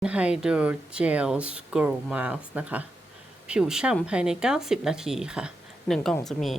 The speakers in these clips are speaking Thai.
Hydrogel Scroll Mask นะคะ ผิวฉ่ำภายใน 90 นาทีค่ะหนึ่งกล่องจะมี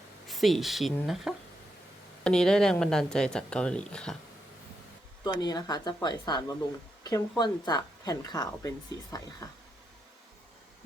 4 ชิ้นนะคะ อันนี้ได้แรงบันดาลใจจากเกาหลีค่ะ ตัวนี้นะคะจะปล่อยสารบำรุงเข้มข้นจากแผ่นขาวเป็นสีใสค่ะ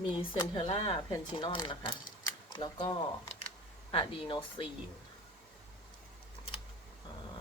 มีเซนเทอร่าเพนชินอนนะคะ แล้วก็อะดีโนซีน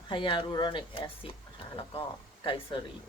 ไฮยาลูโรนิกแอซิดนะคะแล้วก็ไกเซอรีน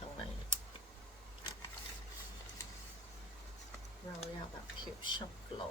ข้างใน เราอยากแบบผิว ช่ำโกล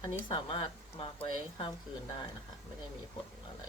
อันนี้สามารถมาไว้ข้ามคืนได้นะคะ ไม่ได้มีผลอะไร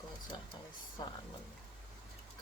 ก็จะให้สารมัน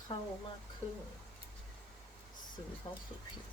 เข้ามากขึ้นซึมเข้าสู่ผิว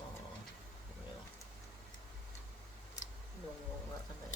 อ๋ออย่างนี้เหรองงว่าอันไหน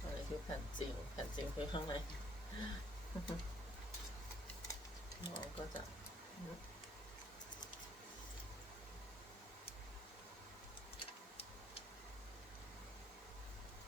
อันไหนคือแผ่นจริง แผ่นจริงคือข้างใน น้อก็จะ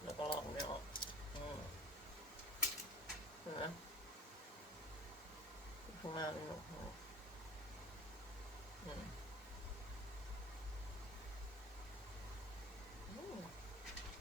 แล้วก็ลอกไม่ออกอืมนะข้างหน้านี่หนูอืมอืม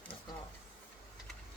แล้วก็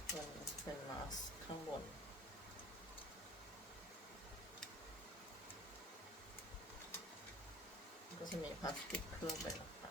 เป็นเป็นมาสก์ข้างบน ก็จะมีพลาสติกเคลือบไปนะคะ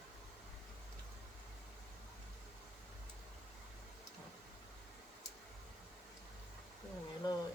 อย่างนี้เลย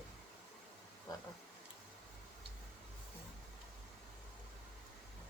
แล้วก็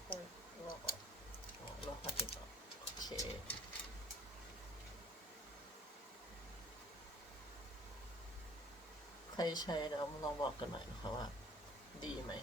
ค่อยลอกออกลอกพลาสติกออกโอเคใครใช้แล้วลองบอกกันหน่อยนะคะว่า ดีไหม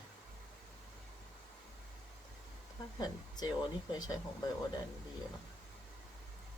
แผ่นเจลนี่เคยใช้ของไบโอแดนดีอยู่นะ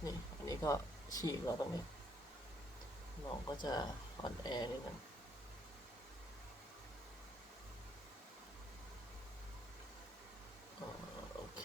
นี่ อันนี้ก็ฉีกแล้วตรงนี้น้องก็จะอ่อนแอนิดนึงโอเค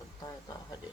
มันใต้ตาพอดี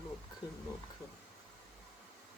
หลุดขึ้นหลุดขึ้น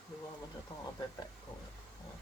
หรือว่ามันจะต้องเอาไปแปะตรงนี้อ่า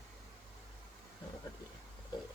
เออพอดีเออ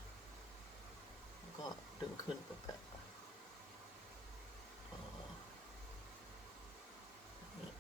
แล้วก็ดึง ขึ้นไปแปะอ่านี่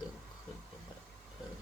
ดึงขึ้นไปแปะเออ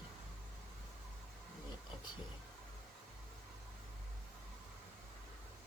นี่โอเค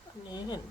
อันนี้เห็น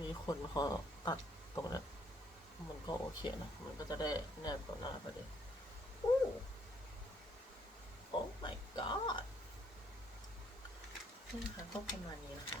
มีคนเขาตัดตรงนั้นมันก็โอเคนะ มันก็จะได้แนบกับหน้าพอดีอู้ Oh my god นี่นะคะก็ประมาณนี้นะคะ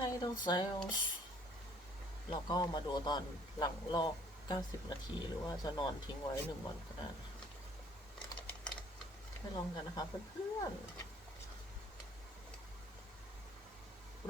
ให้ต้องเซลแล้วก็มาดูตอนหลังลอก 90 นาที หรือว่าจะนอนทิ้งไว้หนึ่งวันก็ได้ไปลองกันนะคะเพื่อนๆ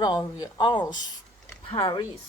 L'Oreal Paris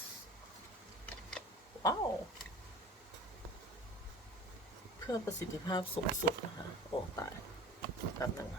ว้าว เพื่อประสิทธิภาพสูงสุดนะคะ โอ้ตายแป๊บนึง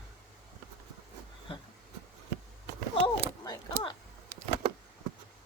โอ้ my god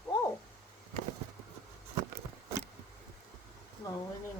โอ้ เราไม่ได้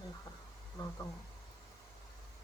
นี่ค่ะเราต้อง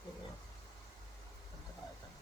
อย่างเงี้ยมันจะได้กัน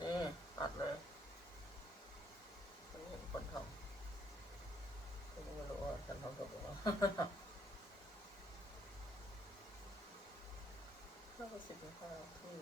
นี่ตัดเลยมันเห็นคนทำก็ไม่รู้ว่าฉันทำถูกหรือเปล่าเพื่อประสิทธิภาพที่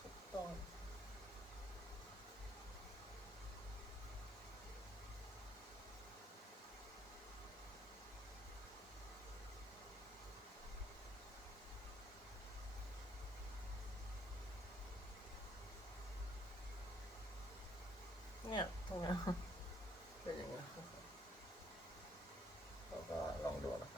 ถูกต้อง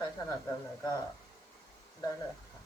ใครถนัดแบบไหนก็ได้เลยค่ะ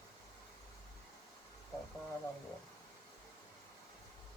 แล้ก็ลองดู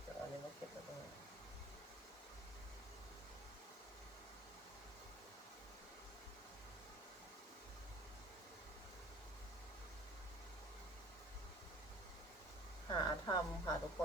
แต่อันนี้ไม่เก็บแล้วรงะหาทำค่ะทุกคน